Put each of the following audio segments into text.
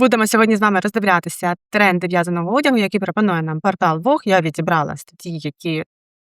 Будемо сьогодні з вами роздивлятися тренди в'язаного одягу, які пропонує нам портал Vogue. Я відібрала статті, які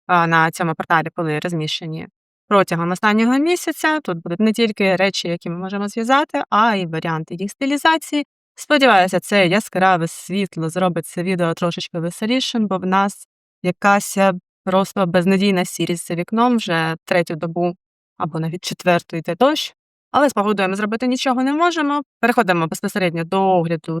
на цьому порталі були розміщені протягом останнього місяця. Тут будуть не тільки речі, які ми можемо зв'язати, а й варіанти їх стилізації. Сподіваюся, це яскраве світло зробить це відео трошечки веселішим, бо в нас якась е, просто безнадійна сірість за вікном вже третю добу або навіть четверту йде дощ. Але з погодою ми зробити нічого не можемо. Переходимо безпосередньо до огляду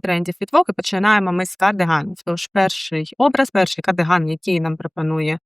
трендів від Vogue і починаємо ми з кардиганів. Тож перший образ, перший кардиган, який нам пропонує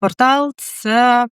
портал, це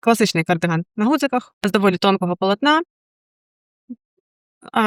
класичний кардиган на гудзиках з доволі тонкого полотна,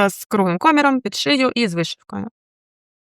з круглим коміром під шию і з вишивкою.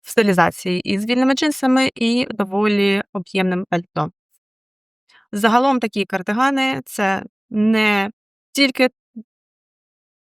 В стилізації із вільними джинсами і доволі об'ємним пальто. Загалом такі кардигани це не тільки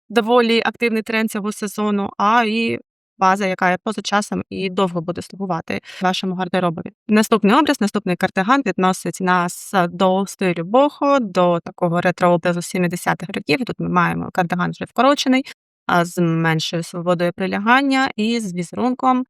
доволі активний тренд цього сезону, а і база, яка є поза часом і довго буде слугувати вашому гардеробові. Наступний образ, наступний кардиган відносить нас до стилю бохо, до такого ретро-образу 70-х років. Тут ми маємо кардиган вже вкорочений, а з меншою свободою прилягання і з візерунком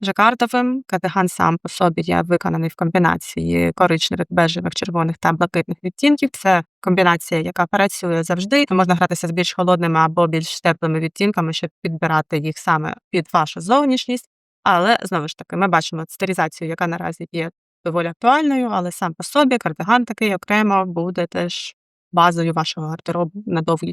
жакардовим. Кардиган сам по собі є виконаний в комбінації коричневих, бежевих, червоних та блакитних відтінків. Це комбінація, яка працює завжди. Можна гратися з більш холодними або більш теплими відтінками, щоб підбирати їх саме під вашу зовнішність. Але знову ж таки, ми бачимо стилізацію, яка наразі є доволі актуальною, але сам по собі кардиган такий окремо буде теж базою вашого гардеробу на довгі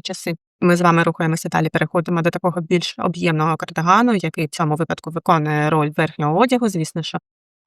часи. Ми з вами рухаємося далі. Переходимо до такого більш об'ємного кардигану, який в цьому випадку виконує роль верхнього одягу. Звісно, що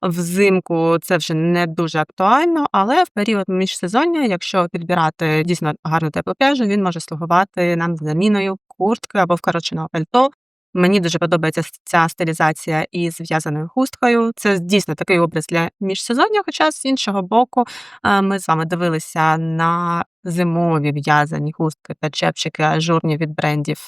взимку це вже не дуже актуально, але в період міжсезоння, якщо підбирати дійсно гарну теплу пряжу, він може слугувати нам заміною куртки або вкороченого пальто. Мені дуже подобається ця стилізація із зв'язаною хусткою. Це дійсно такий образ для міжсезоння, хоча з іншого боку, е, ми з вами дивилися на зимові в'язані хустки та чепчики ажурні від брендів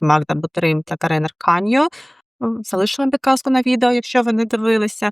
Magda Butrim та Karen Arcanio. Залишила підказку на відео, якщо ви не дивилися.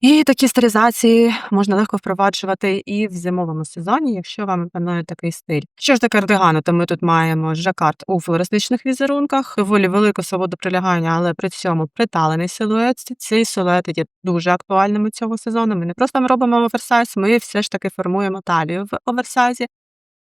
І такі стилізації можна легко впроваджувати і в зимовому сезоні, якщо вам панує такий стиль. Що ж до кардигану, то ми тут маємо жакард у флористичних візерунках, доволі велику свободу прилягання, але при цьому приталений силует. Ці силуети є дуже актуальними цього сезону. Ми не просто робимо оверсайз, ми все ж таки формуємо талію в оверсайзі.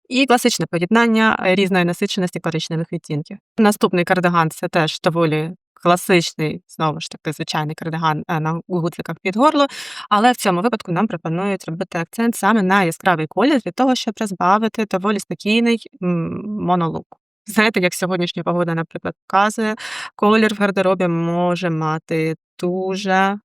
І класичне поєднання різної насиченості коричневих відтінків. Наступний кардиган це теж доволі класичний, знову ж таки, звичайний кардиган е, на гуциках під горло, але в цьому випадку нам пропонують робити акцент саме на яскравий колір для того, щоб розбавити доволі спокійний монолук. Знаєте, як сьогоднішня погода, наприклад, показує, колір в гардеробі може мати дуже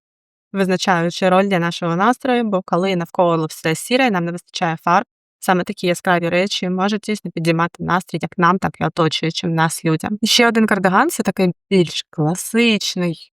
визначаючу роль для нашого настрою, бо коли навколо все сіре, нам не вистачає фарб, Саме такі яскраві речі можуть дійсно підіймати настрій як нам, так і оточуючим нас людям. ще один кардиган це такий більш класичний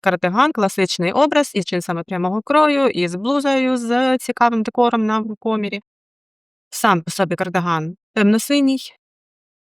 кардиган, класичний образ із джинсами прямого крою, і з блузою з цікавим декором на комірі. Сам по собі кардиган темно-синій,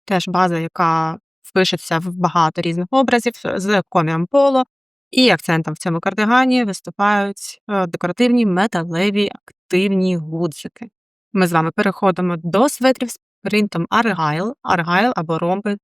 теж база, яка впишеться в багато різних образів з коміром поло. І акцентом в цьому кардигані виступають е, декоративні металеві активні гудзики. Ми з вами переходимо до светрів з принтом Argyle. Argyle або ромби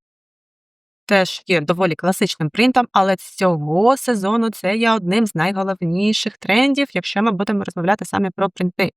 теж є доволі класичним принтом, але цього сезону це є одним з найголовніших трендів, якщо ми будемо розмовляти саме про принти.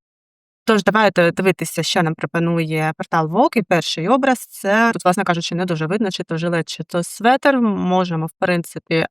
Тож, давайте дивитися, що нам пропонує портал Vogue. І перший образ це, тут, власне кажучи, не дуже видно, чи то жилет, чи то светр. Можемо, в принципі,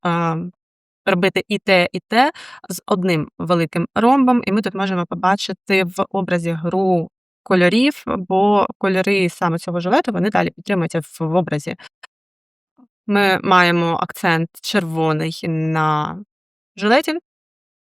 робити і те, і те з одним великим ромбом, і ми тут можемо побачити в образі гру кольорів, бо кольори саме цього жилету вони далі підтримуються в образі. Ми маємо акцент червоний на жилеті.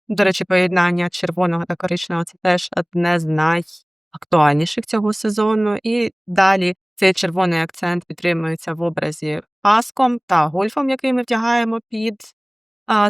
До речі, поєднання червоного та коричневого це теж одне з найактуальніших цього сезону. І далі цей червоний акцент підтримується в образі паском та гольфом, який ми вдягаємо під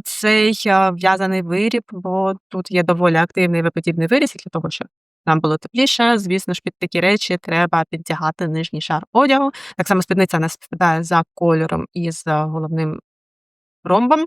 цей в'язаний виріб, бо тут є доволі активний виподібний виріс, для того, щоб нам було тепліше. Звісно ж, під такі речі треба підтягати нижній шар одягу. Так само спідниця нас співпадає за кольором і з головним ромбом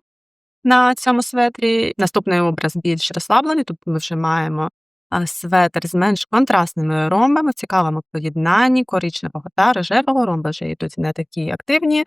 на цьому светрі. Наступний образ більш розслаблений. Тут ми вже маємо светр з менш контрастними ромбами, в цікавому поєднанні коричневого та рожевого ромби вже йдуть не такі активні.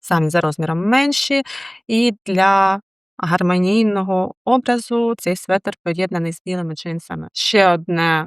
самі за розміром менші, і для гармонійного образу цей светр поєднаний з білими джинсами. Ще одне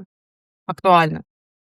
актуальне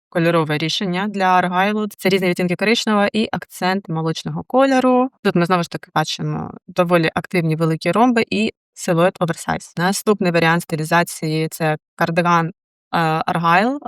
кольорове рішення для аргайлу це різні відтінки коричневого і акцент молочного кольору. Тут ми знову ж таки бачимо доволі активні великі ромби і силует оверсайз. Наступний варіант стилізації це кардиган аргайл,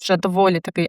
вже доволі такий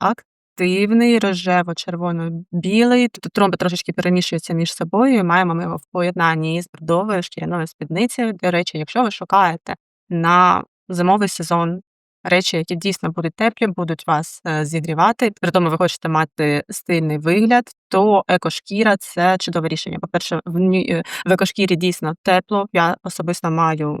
активний, рожево-червоно-білий. Тут ромби трошечки перемішуються між собою. і Маємо ми його в поєднанні з бордовою шкіряною спідницею. До речі, якщо ви шукаєте на зимовий сезон речі, які дійсно будуть теплі, будуть вас е, зігрівати. При тому ви хочете мати стильний вигляд, то екошкіра це чудове рішення. По-перше, е, в екошкірі дійсно тепло. Я особисто маю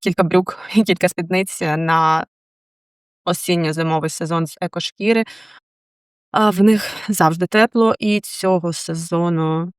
кілька брюк і кілька спідниць на осінньо-зимовий сезон з екошкіри. А в них завжди тепло, і цього сезону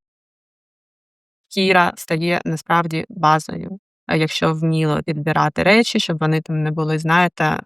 шкіра стає насправді базою якщо вміло підбирати речі, щоб вони там не були, знаєте,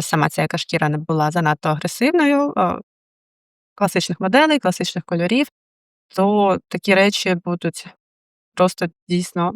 сама ця яка шкіра не була занадто агресивною, класичних моделей, класичних кольорів, то такі речі будуть просто дійсно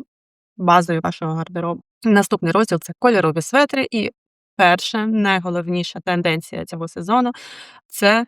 базою вашого гардеробу. Наступний розділ це кольорові светри, і перша найголовніша тенденція цього сезону це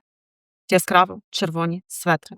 яскраво червоні светри.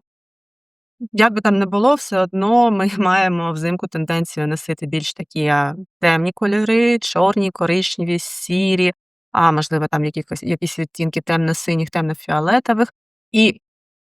Як би там не було, все одно ми маємо взимку тенденцію носити більш такі темні кольори, чорні, коричневі, сірі, а можливо, там якихось якісь відтінки темно-синіх, темно-фіолетових. І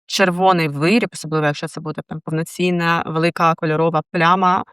червоний виріб, особливо якщо це буде там повноцінна велика кольорова пляма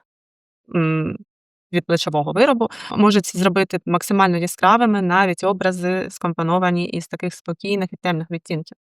від плечового виробу, можуть зробити максимально яскравими навіть образи, скомпоновані із таких спокійних і темних відтінків.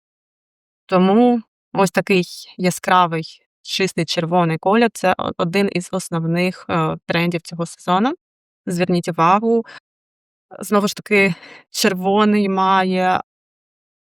Тому Ось такий яскравий чистий червоний колір це один із основних е, трендів цього сезону. Зверніть увагу. Знову ж таки, червоний має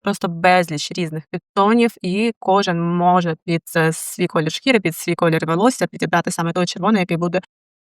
просто безліч різних підтонів, і кожен може під е, свій колір шкіри, під свій колір волосся підібрати саме той червоний, який буде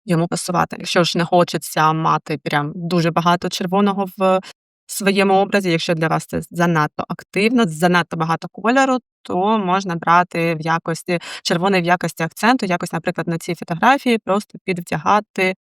йому пасувати. Якщо ж не хочеться мати прям дуже багато червоного в своєму образі, якщо для вас це занадто активно, занадто багато кольору, то можна брати в якості червоний в якості акценту, якось, наприклад, на цій фотографії просто підвдягати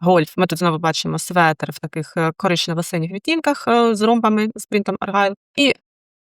гольф. Ми тут знову бачимо светр в таких е, коричнево-синіх відтінках е, з ромбами з принтом аргайл. І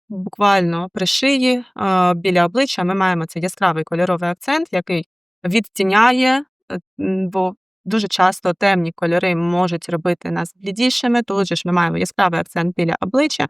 буквально при шиї е, біля обличчя ми маємо цей яскравий кольоровий акцент, який відтіняє, бо Дуже часто темні кольори можуть робити нас блідішими. Тут же ж ми маємо яскравий акцент біля обличчя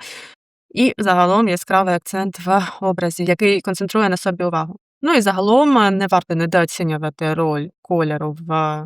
і загалом яскравий акцент в образі, який концентрує на собі увагу. Ну і загалом е, не варто недооцінювати роль кольору в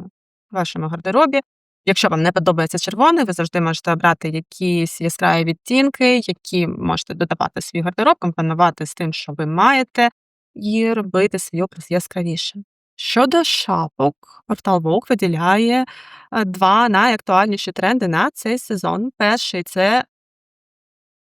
вашому гардеробі. Якщо вам не подобається червоний, ви завжди можете обрати якісь яскраві відтінки, які можете додавати свій гардероб, компонувати з тим, що ви маєте, і робити свій образ яскравішим. Щодо шапок, портал Vogue виділяє е, два найактуальніші тренди на цей сезон. Перший це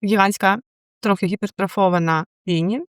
гігантська, трохи гіпертрофована піні,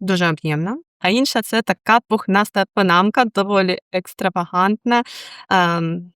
дуже об'ємна. А інша це така пухнаста панамка, доволі екстравагантна. Ем,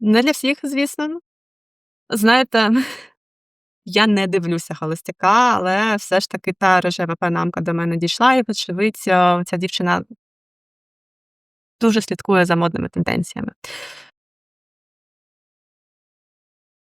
не для всіх, звісно. Знаєте, я не дивлюся холостяка, але все ж таки та рожева панамка до мене дійшла, і, вочевидь, ця дівчина дуже слідкує за модними тенденціями.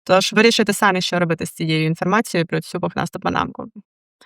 Тож вирішуйте самі, що робити з цією інформацією про цю пухнасту панамку.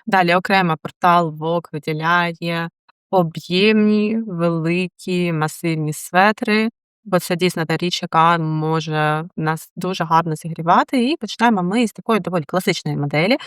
Далі окремо портал Vogue виділяє об'ємні, великі, масивні светри, бо це дійсно та річ, яка може нас дуже гарно зігрівати. І починаємо ми з такої доволі класичної моделі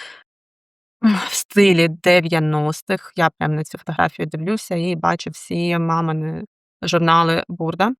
в стилі 90-х. Я прям на цю фотографію дивлюся і бачу всі мамини журнали Бурда.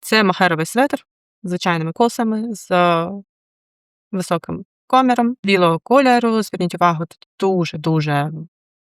Це махеровий светр з звичайними косами, з високим коміром білого кольору. Зверніть увагу, тут дуже-дуже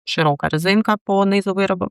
широка резинка по низу виробу.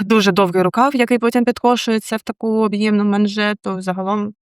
Дуже довгий рукав, який потім підкошується в таку об'ємну манжету. Загалом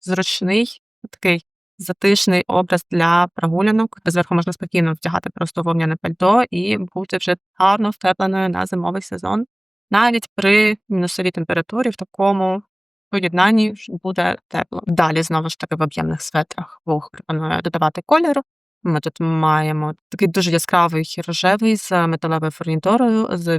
зручний, такий затишний образ для прогулянок. Зверху можна спокійно вдягати просто вовняне пальто і бути вже гарно втепленою на зимовий сезон. Навіть при мінусовій температурі в такому поєднанні буде тепло. Далі, знову ж таки, в об'ємних светрах Вог пропонує додавати кольору. Ми тут маємо такий дуже яскравий рожевий з металевою фурнітурою, з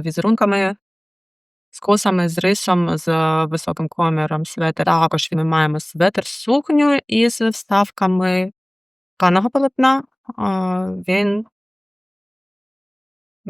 візерунками, з косами, з рисом, з високим коміром светр. Також ми маємо светр-сукню із вставками тканого полотна. Він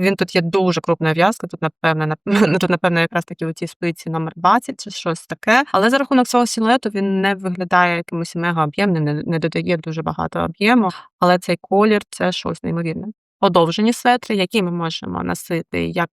він тут є дуже крупна в'язка, тут, напевне, нап ну, тут, напевно, якраз таки оці спиці номер 20 чи щось таке. Але за рахунок свого силуету він не виглядає якимось мега об'ємним, не не додає дуже багато об'єму, але цей колір це щось неймовірне. Подовжені светри, які ми можемо носити як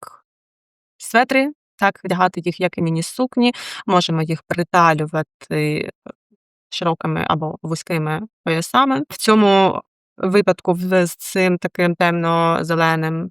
светри, так вдягати їх як і міні-сукні, можемо їх приталювати широкими або вузькими поясами. В цьому випадку з цим таким темно-зеленим,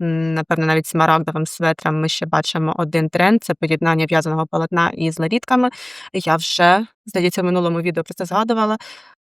напевно, навіть смарагдовим светром ми ще бачимо один тренд це поєднання в'язаного полотна із ларітками. Я вже, здається, в минулому відео про це згадувала.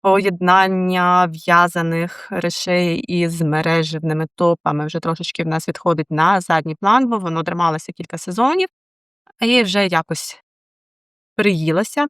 Поєднання в'язаних речей із мережевними топами вже трошечки в нас відходить на задній план, бо воно трималося кілька сезонів, і вже якось приїлося.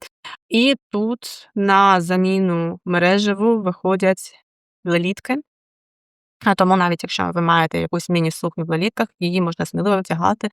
І тут на заміну мережеву виходять лелітки. А тому навіть якщо ви маєте якусь міні-сукню в лелітках, її можна сміливо вдягати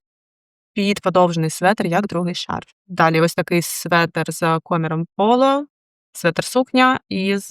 під подовжений светр, як другий шарф. Далі ось такий светр з коміром поло, светр-сукня із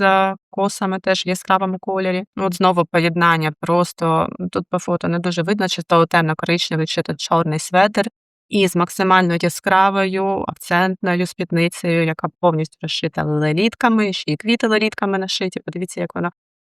косами теж в яскравому кольорі. Ну, от знову поєднання просто тут по фото не дуже видно, чи то темно-коричневий, чи то чорний светр із максимально яскравою акцентною спідницею, яка повністю розшита лелітками, ще й квіти лелітками нашиті. Подивіться, як вона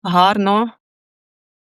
гарно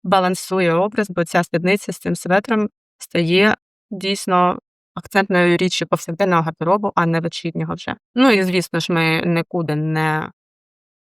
балансує образ, бо ця спідниця з цим светром стає дійсно акцентною річчю повсякденного гардеробу, а не вечірнього вже. Ну і звісно ж, ми нікуди не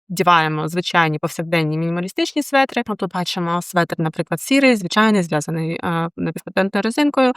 вдіваємо звичайні повсякденні мінімалістичні светри. Ну, тут бачимо светр, наприклад, сірий, звичайний, зв'язаний е, напівпатентною резинкою.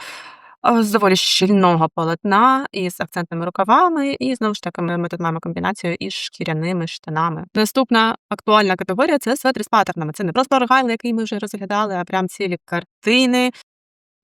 З доволі щільного полотна із акцентними рукавами, і знову ж таки ми, тут маємо комбінацію із шкіряними штанами. Наступна актуальна категорія це светри з паттернами. Це не просто оргайл, який ми вже розглядали, а прям цілі картини,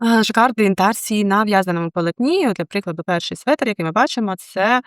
е, жакарди, інтарсії на в'язаному полотні. От, Для прикладу, перший светр, який ми бачимо, це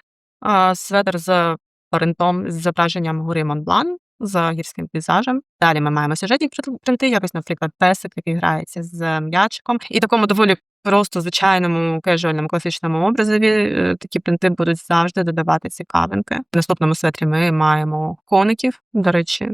е, светр з принтом з зображенням гори Монблан з гірським пейзажем. Далі ми маємо сюжетні принти, якось, наприклад, песик, який грається з м'ячиком. І такому доволі просто звичайному кежуальному класичному образові е, такі принти будуть завжди додавати цікавинки. В наступному светрі ми маємо коників. До речі,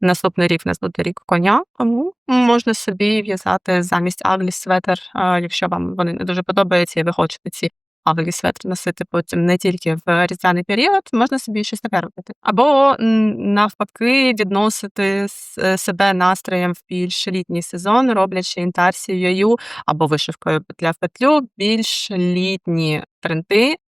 наступний рік у нас буде рік коня, тому можна собі в'язати замість аглі светр, а, якщо вам вони не дуже подобаються, і ви хочете ці аглі светри носити потім не тільки в різдвяний період, можна собі щось таке робити. Або навпаки відносити е, себе настроєм в більш літній сезон, роблячи інтарсією або вишивкою петля в петлю, більш літні принти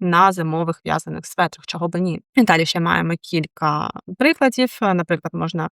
на зимових в'язаних светрах, чого би ні. І далі ще маємо кілька прикладів. Наприклад, можна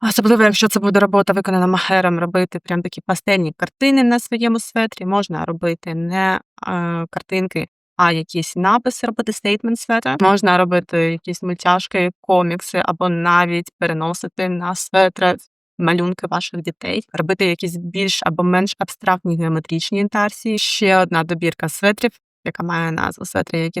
Особливо, якщо це буде робота виконана махером, робити прям такі пастельні картини на своєму светрі. Можна робити не е, картинки, а якісь написи, робити стейтмент светр. Можна робити якісь мультяшки, комікси, або навіть переносити на светри малюнки ваших дітей, робити якісь більш або менш абстрактні геометричні інтарсії. Ще одна добірка светрів. Яка має назву светри, які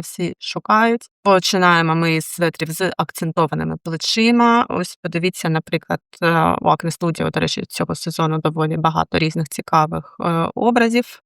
всі шукають. Починаємо ми з светрів з акцентованими плечима. Ось подивіться, наприклад, е, у Acne Studio, до речі, цього сезону доволі багато різних цікавих е, образів,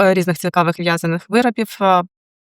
е, різних цікавих в'язаних виробів.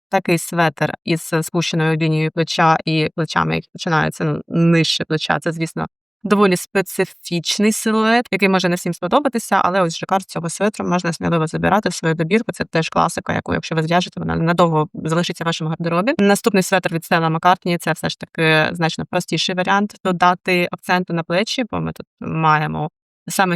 Такий светр із спущеною лінією плеча і плечами, які починаються ну, нижче плеча. Це, звісно, доволі специфічний силует, який може не всім сподобатися, але ось жакард цього светру можна сміливо забирати в свою добірку. Це теж класика, яку, якщо ви зв'яжете, вона надовго залишиться в вашому гардеробі. Наступний светр від Стелла Маккартні – це все ж таки значно простіший варіант додати акценту на плечі, бо ми тут маємо саме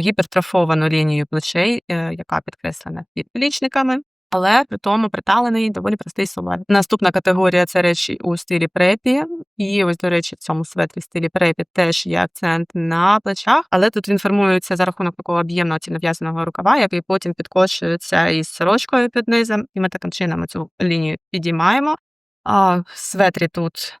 гіпертрофовану лінію плечей, е, яка підкреслена під плічниками. Але при тому приталений доволі простий силует. Наступна категорія це речі у стилі препі. І ось, до речі, в цьому светрі стилі препі теж є акцент на плечах, але тут він формується за рахунок такого об'ємного цільнов'язаного рукава, який потім підкочується із сорочкою під низом, і ми таким чином цю лінію підіймаємо. А в светрі тут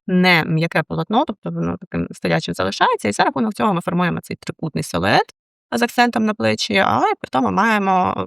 не м'яке полотно, тобто воно таким стоячим залишається, і за рахунок цього ми формуємо цей трикутний силует з акцентом на плечі, але при тому маємо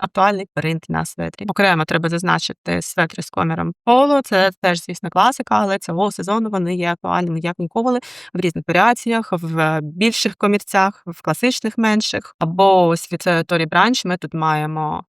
актуальний принт на светрі. Окремо треба зазначити светри з коміром поло. Це теж, звісно, класика, але цього сезону вони є актуальними як ніколи в різних варіаціях, в більших комірцях, в класичних менших. Або ось від е, Tory Branch ми тут маємо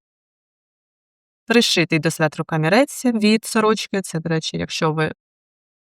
пришитий до светру камірець від сорочки. Це, до речі, якщо ви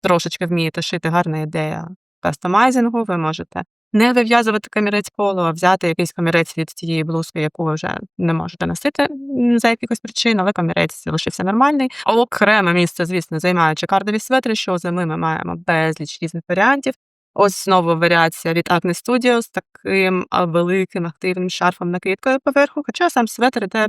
трошечки вмієте шити, гарна ідея кастомайзингу, ви можете не вив'язувати камірець поло, а взяти якийсь камірець від тієї блузки, яку ви вже не можете носити за якихось причин, але камірець залишився нормальний. Окреме місце, звісно, займають чакардові светри, що зими ми маємо безліч різних варіантів. Ось знову варіація від Acne Studio з таким великим активним шарфом накидкою поверху, хоча сам светр іде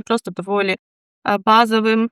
просто доволі базовим,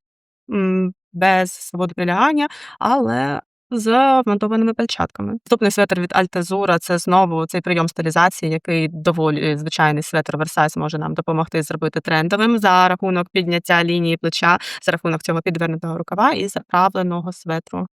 без свободи прилягання, але з вмонтованими пальчатками. Наступний светр від Альтезура це знову цей прийом стилізації, який доволі звичайний светр Версайз може нам допомогти зробити трендовим за рахунок підняття лінії плеча, за рахунок цього підвернутого рукава і заправленого светру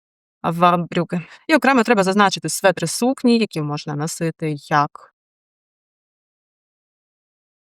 в брюки. І окремо треба зазначити светри сукні, які можна носити як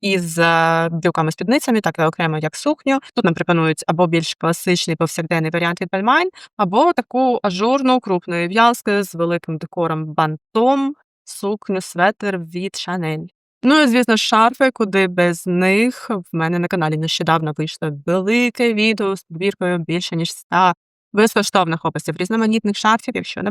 із е, брюками-спідницями, так і окремо як сукню. Тут нам пропонують або більш класичний повсякденний варіант від Balmain, або таку ажурну крупної в'язки з великим декором бантом, сукню, светр від Chanel. Ну і звісно, шарфи, куди без них. В мене на каналі нещодавно вийшло велике відео з підбіркою більше ніж 100 безкоштовних описів різноманітних шарфів. Якщо не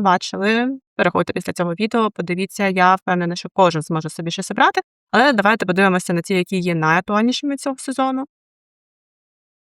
бачили, переходьте після цього відео, подивіться, я впевнена, що кожен зможе собі щось обрати. Але давайте подивимося на ті, які є найактуальнішими цього сезону.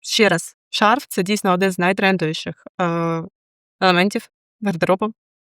Ще раз, шарф це дійсно один з найтрендовіших е, елементів гардеробу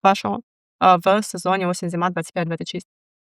вашого е, в сезоні осінь зима 25-26.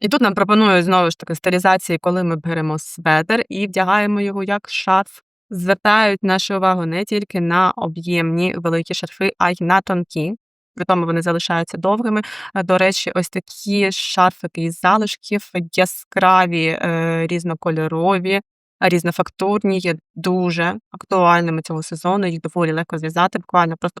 І тут нам пропонують знову ж таки стилізації, коли ми беремо светр і вдягаємо його як шарф. Звертають нашу увагу не тільки на об'ємні великі шарфи, а й на тонкі. При тому вони залишаються довгими. Е, До речі, ось такі шарфики із залишків яскраві, е, різнокольорові, різнофактурні є дуже актуальними цього сезону. Їх доволі легко зв'язати, буквально просто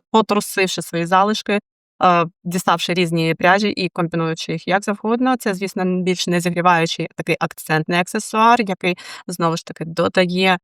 потрусивши свої залишки, е, діставши різні пряжі і комбінуючи їх як завгодно. Це, звісно, більш не зігріваючий такий акцентний аксесуар, який знову ж таки додає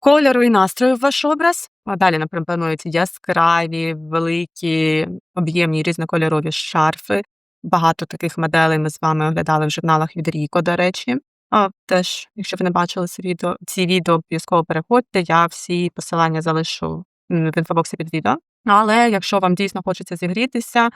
кольору і настрою в ваш образ. А далі нам пропонують яскраві, великі, об'ємні різнокольорові шарфи. Багато таких моделей ми з вами оглядали в журналах від Ріко, до речі. А, теж, якщо ви не бачили ці відео, ці відео обов'язково переходьте. Я всі посилання залишу в інфобоксі під відео. Але якщо вам дійсно хочеться зігрітися,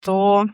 то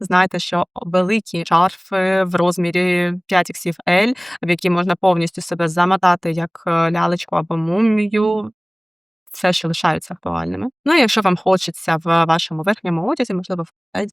знайте, що великі шарфи в розмірі 5XL, в які можна повністю себе замотати як е, лялечку або мумію, все ще лишаються актуальними. Ну і якщо вам хочеться в вашому верхньому одязі, можливо,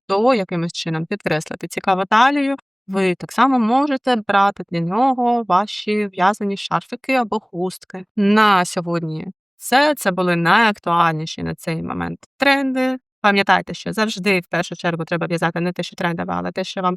до якимось чином підкреслити цікаву талію, ви так само можете брати для нього ваші в'язані шарфики або хустки. На сьогодні все це були найактуальніші на цей момент тренди. Пам'ятайте, що завжди в першу чергу треба в'язати не те, що трендове, але те, що вам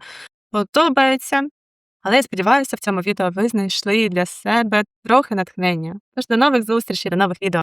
подобається. Але я сподіваюся, в цьому відео ви знайшли для себе трохи натхнення. Тож до нових зустрічей, до нових відео.